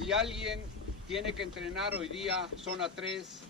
Si alguien tiene que entrenar hoy día zona 3,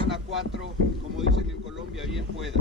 zona 4, como dicen en Colombia, bien pueda.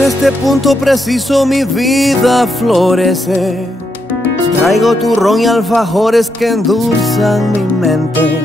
En este punto preciso mi vida florece. Traigo turrón y alfajores que endulzan mi mente.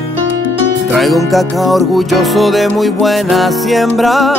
Traigo un cacao orgulloso de muy buena siembra.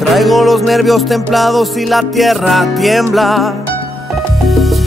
Traigo los nervios templados y la tierra tiembla.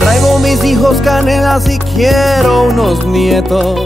Traigo mis hijos canelas y quiero unos nietos.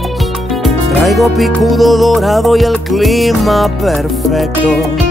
Traigo picudo dorado y el clima perfecto.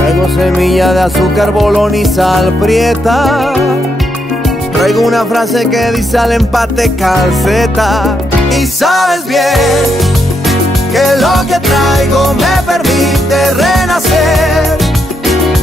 Traigo semilla de azúcar, bolón y sal prieta. Traigo una frase que dice al empate calceta. Y sabes bien que lo que traigo me permite renacer.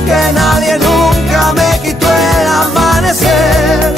Que nadie nunca me quitó el amanecer.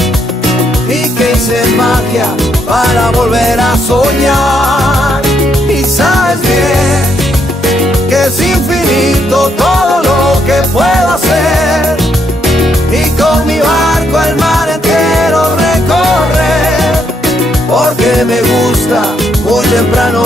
Y que hice magia para volver a soñar. Y sabes bien que es infinito todo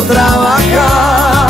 trabajar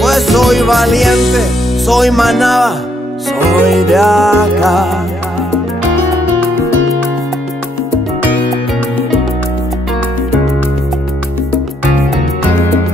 pues soy valiente, soy manaba, soy de acá.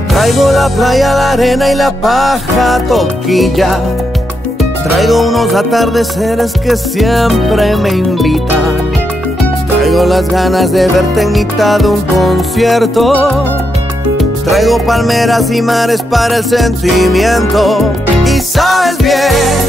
Traigo la playa, la arena y la paja toquilla. Traigo unos atardeceres que siempre me invitan. Traigo las ganas de verte en mitad de un concierto. Traigo palmeras y mares para el sentimiento. Y sabes bien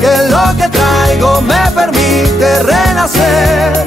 que lo que traigo me permite renacer.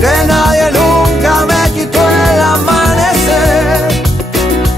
Que nadie nunca me quitó el amanecer.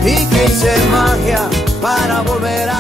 Y que hice magia para volver a.